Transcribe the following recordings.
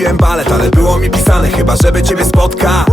balet, ale było mi pisane Chyba żeby ciebie spotkać.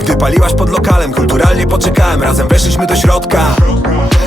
Gdy paliłaś pod lokalem, kulturalnie poczekałem Razem weszliśmy do środka.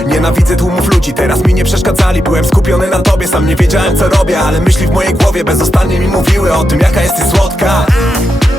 Nienawidzę tłumów ludzi, teraz mi nie przeszkadzali Byłem skupiony na tobie, sam nie wiedziałem co robię Ale myśli w mojej głowie bezostannie mi mówiły O tym jaka jesteś słodka.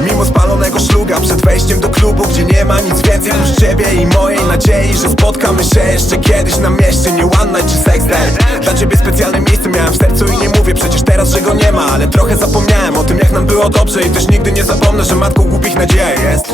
Mimo spalonego szluga przed wejściem do klubu Gdzie nie ma nic więcej oprócz ciebie i mojej nadziei Że spotkamy się jeszcze kiedyś na mieście Nie one night czy sex date Dla ciebie specjalne miejsce miałem w sercu i nie mówię przecież teraz, że go nie ma Ale trochę zapomniałem o tym jak nam było dobrze I też nigdy nie zapomnę, że matką głupich nadzieja jest.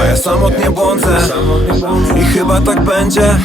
A ja samotnie błądzę I chyba tak będzie.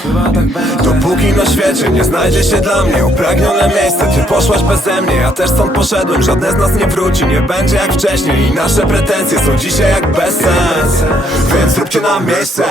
Dopóki na świecie nie znajdzie się dla mnie upragnione miejsce Ty poszłaś beze mnie, ja też stąd poszedłem Żadne z nas nie wróci, nie będzie jak wcześniej I nasze pretensje są dzisiaj jak bezsens Więc zróbcie nam miejsce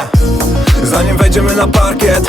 Zanim wejdziemy na parkiet.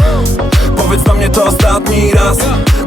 Powiedz do mnie to ostatni raz.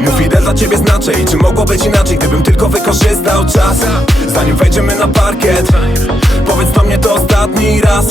Mów idę dla ciebie znaczę i czy mogło być inaczej Gdybym tylko wykorzystał czas. Zanim wejdziemy na parkiet Powiedz do mnie to ostatni raz.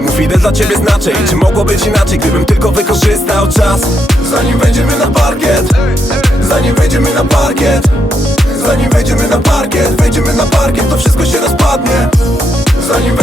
Mów idę dla ciebie znaczę i czy mogło być inaczej Gdybym tylko wykorzystał czas. Zanim wejdziemy na parkiet Zanim wejdziemy na parkiet Zanim wejdziemy na parkiet Wejdziemy na parkiet to wszystko się rozpadnie. Zanim na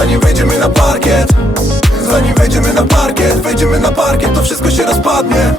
Zanim wejdziemy na parkiet. Zanim wejdziemy na parkiet Wejdziemy na parkiet to wszystko się rozpadnie.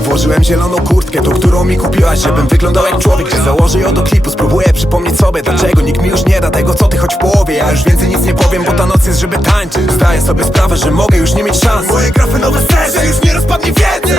Włożyłem zieloną kurtkę, tą którą mi kupiłaś Żebym wyglądał jak człowiek, gdy założę ją do klipu Spróbuję przypomnieć sobie, dlaczego nikt mi już nie da tego Co ty choć w połowie, ja już więcej nic nie powiem Bo ta noc jest, żeby tańczyć. Zdaję sobie sprawę, że mogę już nie mieć szans. Moje grafy nowe serce, już nie rozpadnie więcej Fale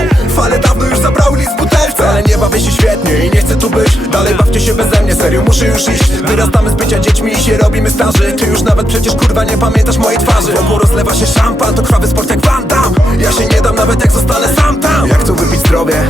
bawcie się beze mnie, serio muszę już iść. Wyrastamy z bycia dziećmi i się robimy starzy. Ty już nawet przecież kurwa nie pamiętasz mojej twarzy. Wokół rozlewa się szampan, to krwawy sport jak Van Damme. Ja się nie dam nawet jak zostanę sam tam. Jak chcą wypić zdrowie,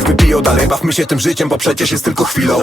to niech wypiją Dalej bawmy się tym życiem, bo przecież jest tylko chwilą.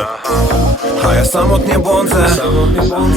A ja samotnie błądzę.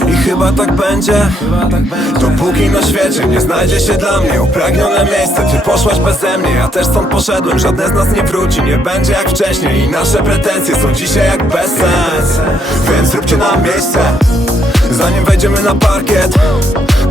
I chyba tak będzie. Dopóki na świecie nie znajdzie się dla mnie upragnione miejsce Ty poszłaś beze mnie, ja też stąd poszedłem Żadne z nas nie wróci, nie będzie jak wcześniej I nasze pretensje są dzisiaj jak bezsens Więc zróbcie nam miejsce. Zanim wejdziemy na parkiet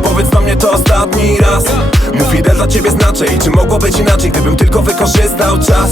Powiedz do mnie to ostatni raz Mów idę dla ciebie znaczę i czy mogło być inaczej Gdybym tylko wykorzystał czas?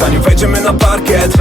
Zanim wejdziemy na parkiet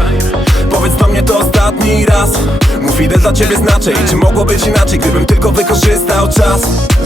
Powiedz do mnie to ostatni raz. Mów idę dla ciebie znaczę i czy mogło być inaczej Gdybym tylko wykorzystał czas?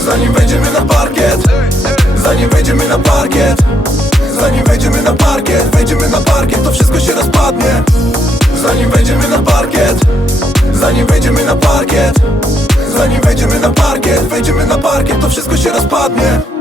Zanim wejdziemy na parkiet Zanim wejdziemy na parkiet Zanim wejdziemy na parkiet Wejdziemy na parkiet to wszystko się rozpadnie. Zanim wejdziemy na parkiet Zanim wejdziemy na parkiet Zanim wejdziemy na parkiet Wejdziemy na parkiet to wszystko się rozpadnie